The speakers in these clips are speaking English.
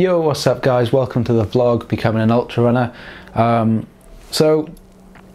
Yo, what's up guys? Welcome to the vlog, Becoming an Ultra Runner. Um, so,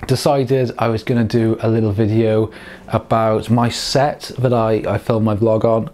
decided I was going to do a little video about my set that I, I filmed my vlog on.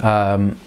Um,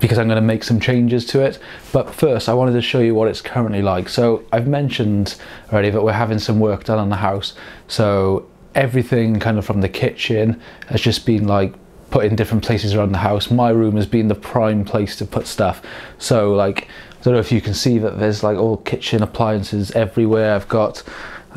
because I'm going to make some changes to it. But first, I wanted to show you what it's currently like. So I've mentioned already that we're having some work done on the house. So everything kind of from the kitchen has just been like put in different places around the house. My room has been the prime place to put stuff. So like, I don't know if you can see that there's like all kitchen appliances everywhere. I've got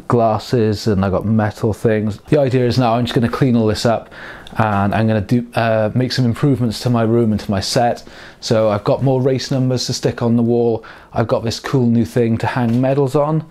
glasses and I got metal things. The idea is now I'm just going to clean all this up and I'm going to do uh, make some improvements to my room and to my set. So I've got more race numbers to stick on the wall. I've got this cool new thing to hang medals on.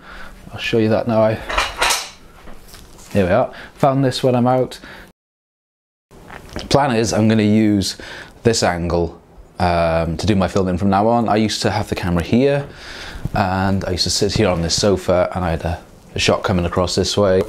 I'll show you that now. I, here we are. Found this when I'm out. The plan is I'm going to use this angle um, to do my filming from now on. I used to have the camera here and I used to sit here on this sofa and I had a, a shot coming across this way.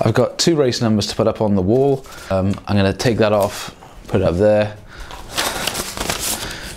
I've got two race numbers to put up on the wall. Um, I'm going to take that off, put it up there,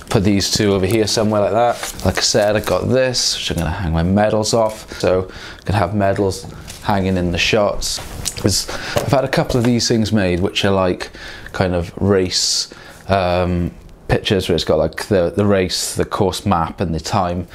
put these two over here somewhere like that. Like I said, I've got this, which I'm going to hang my medals off. So I can have medals hanging in the shots. I've had a couple of these things made which are like kind of race um, pictures where it's got like the, the race, the course map and the time.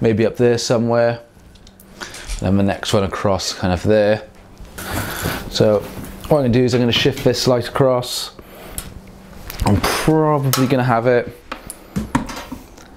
Maybe up there somewhere. Then the next one across kind of there. So what I'm going to do is I'm going to shift this light across. I'm probably going to have it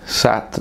sat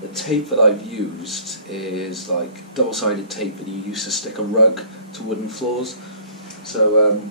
The tape that I've used is like double-sided tape that you use to stick a rug to wooden floors. So um,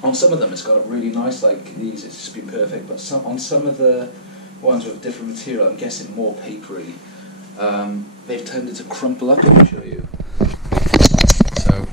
on some of them it's got really nice, like these it's just been perfect, but some, on some of the ones with different material, I'm guessing more papery, um, they've tended to crumple up, me show you. So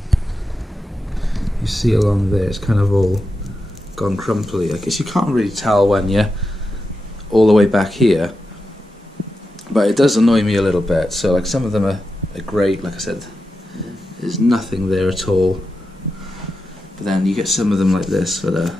you see along there, it's kind of all gone crumply. I guess you can't really tell when you're all the way back here but it does annoy me a little bit. So like some of them are, are great, like I said, there's nothing there at all. But then you get some of them like this that are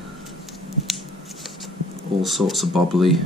all sorts of bobbly.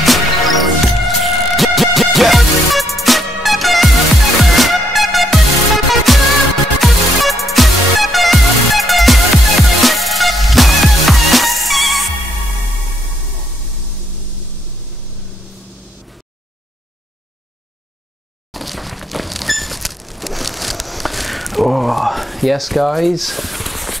Oh, yes guys,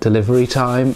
delivery time.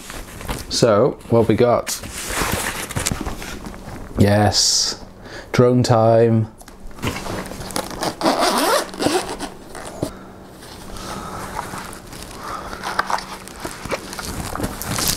So, what we got? Yes, drone time.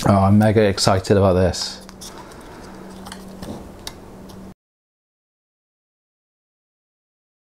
Oh, I'm mega excited about this.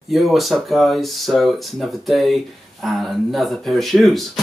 Yo, what's up guys? So it's another day and another pair of shoes.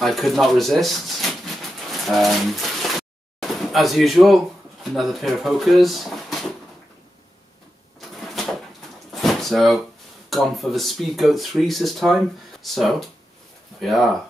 I could not resist. Um, as usual, another pair of Hokas. So, gone for the Speedgoat 3s this time. So, we are.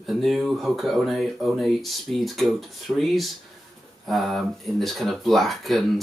The new Hoka One, One Speedgoat 3s um, in this kind of black and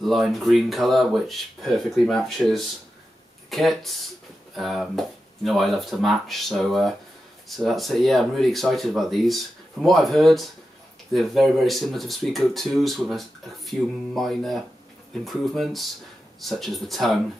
lime green colour which perfectly matches the kit. Um, you know I love to match so uh, so that's it yeah I'm really excited about these. From what I've heard they're very very similar to Speedgoat 2s with a, a few minor improvements such as the tongue.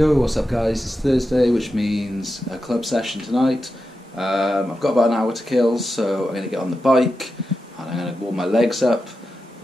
Yo, what's up guys? It's Thursday, which means a club session tonight. Um, I've got about an hour to kill, so I'm going to get on the bike and I'm going to warm my legs up.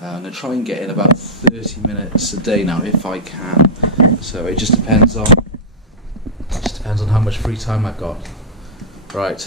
Uh, I'm going to try and get in about 30 minutes a day now, if I can. So it just depends on just depends on how much free time I've got. Right,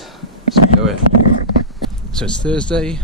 so go in. So it's Thursday,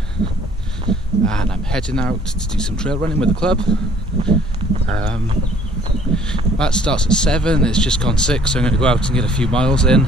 and I'm heading out to do some trail running with the club. Um, that starts at 7, it's just gone 6, so I'm going to go out and get a few miles in.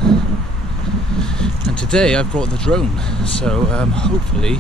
And today I've brought the drone, so um, hopefully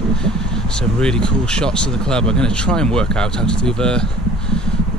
some really cool shots of the club. I'm going to try and work out how to do the,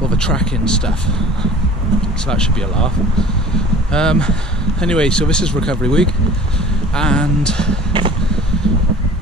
all the tracking stuff, so that should be a laugh. Um, anyway, so this is recovery week, and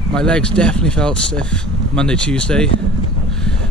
my legs definitely felt stiff Monday, Tuesday.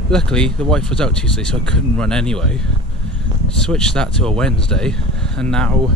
Luckily, the wife was out Tuesday, so I couldn't run anyway. Switched that to a Wednesday, and now,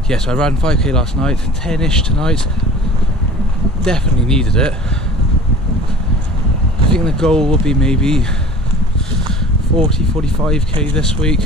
yes, yeah, so I ran 5k last night, 10 ish tonight. Definitely needed it. I think the goal will be maybe 40 45k this week,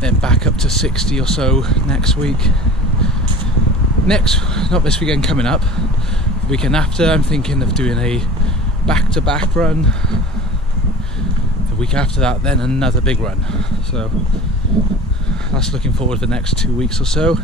then back up to 60 or so next week. Next, not this weekend coming up, weekend after, I'm thinking of doing a back to back run. Week after that, then another big run. So that's looking forward to the next two weeks or so.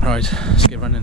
Alright, let's get running.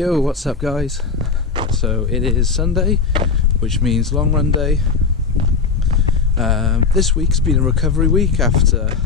Yo, what's up guys? So it is Sunday, which means long run day. Um, this week's been a recovery week after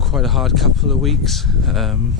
quite a hard couple of weeks. Um,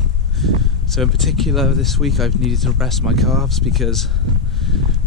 so in particular this week I've needed to rest my calves because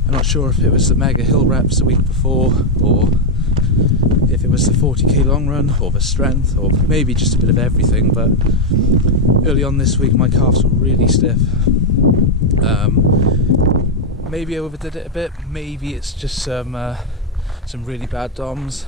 I'm not sure if it was the mega hill reps the week before or if it was the 40k long run or the strength or maybe just a bit of everything but early on this week my calves were really stiff um, maybe I overdid it a bit. Maybe it's just some uh, some really bad DOMs.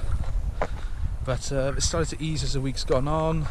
But uh, it started to ease as the week's gone on.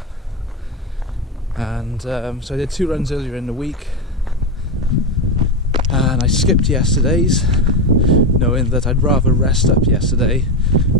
And um, so I did two runs earlier in the week. And I skipped yesterday's, knowing that I'd rather rest up yesterday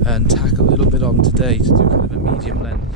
and tack a little bit on today to do kind of a medium length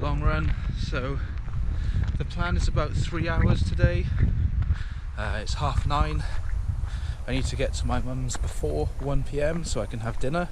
long run. So the plan is about three hours today uh, it's half nine. I need to get to my mum's before 1 pm so I can have dinner.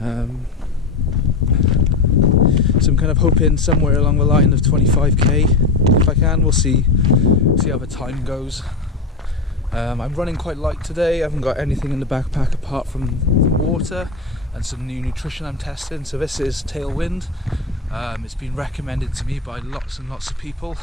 Um, so I'm kind of hoping somewhere along the line of 25k if I can. We'll see see how the time goes. Um, I'm running quite light today. I haven't got anything in the backpack apart from the water and some new nutrition I'm testing. So this is Tailwind. Um, it's been recommended to me by lots and lots of people.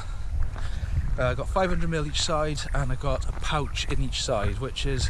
Uh, I got 500ml each side and I got a pouch in each side which is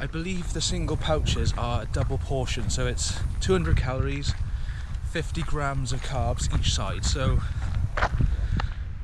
I believe the single pouches are a double portion. So it's 200 calories 50 grams of carbs each side. So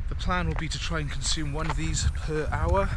the plan will be to try and consume one of these per hour.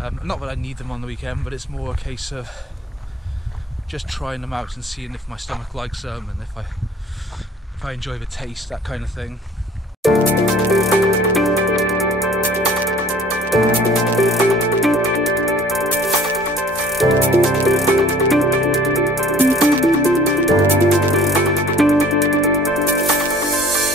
Um, not that I need them on the weekend, but it's more a case of just trying them out and seeing if my stomach likes them and if I if I enjoy the taste, that kind of thing.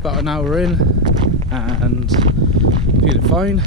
About an hour in and feeling fine.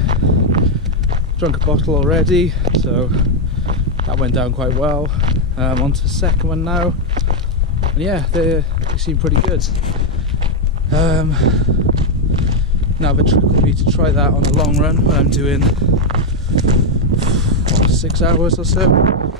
Drunk a bottle already, so that went down quite well. Um, on to the second one now. And yeah, they, they seem pretty good. Um, now the trick will be to try that on a long run when I'm doing what, six hours or so.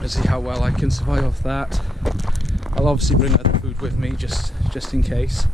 Let's see how well I can survive off that. I'll obviously bring other food with me just just in case,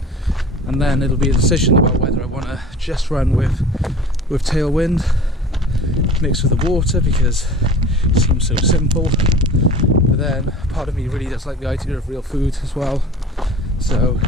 and then it'll be a decision about whether I want to just run with with tailwind mixed with the water because it seems so simple. But then part of me really does like the idea of real food as well, so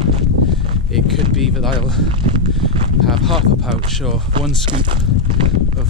it could be that I'll have half a pouch or one scoop of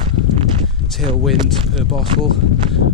tailwind per bottle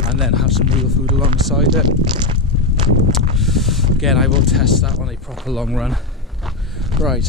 and then have some real food alongside it again I will test that on a proper long run. Right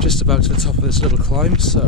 just about to the top of this little climb so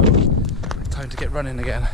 time to get running again.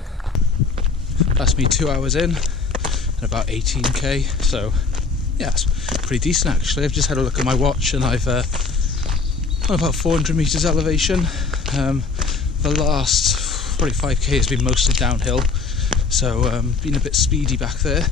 That's me two hours in and about 18k so yeah it's pretty decent actually. I've just had a look at my watch and I've uh, about 400 meters elevation. Um, the last probably 5k has been mostly downhill so um, been a bit speedy back there.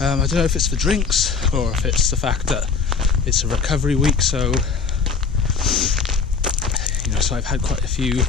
Um, I don't know if it's the drinks or if it's the fact that it's a recovery week, so you know, so I've had quite a few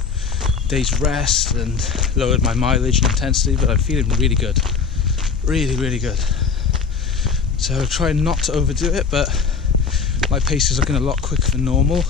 days rest and lowered my mileage and intensity, but I'm feeling really good, really, really good. So I'm trying not to overdo it, but my pace is looking a lot quicker than normal.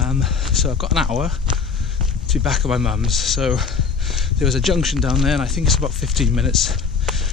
Um, so I've got an hour to be back at my mum's. So there was a junction down there, and I think it's about 15 minutes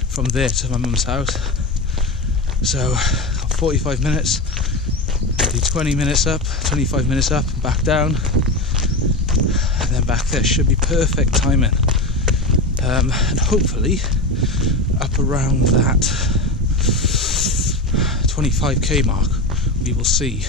from there to my mum's house. So 45 minutes, do 20 minutes up, 25 minutes up, back down, and then back there should be perfect timing. Um, and hopefully up around that 25k mark, we will see.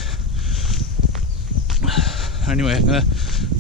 Anyway, I'm gonna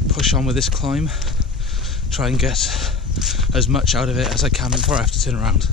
push on with this climb, try and get as much out of it as I can before I have to turn around.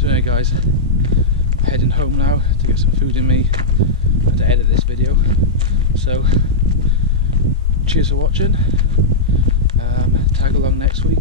So anyway guys, heading home now to get some food in me and to edit this video. So cheers for watching. Um, tag along next week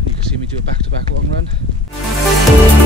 and you can see me do a back-to-back -back long run.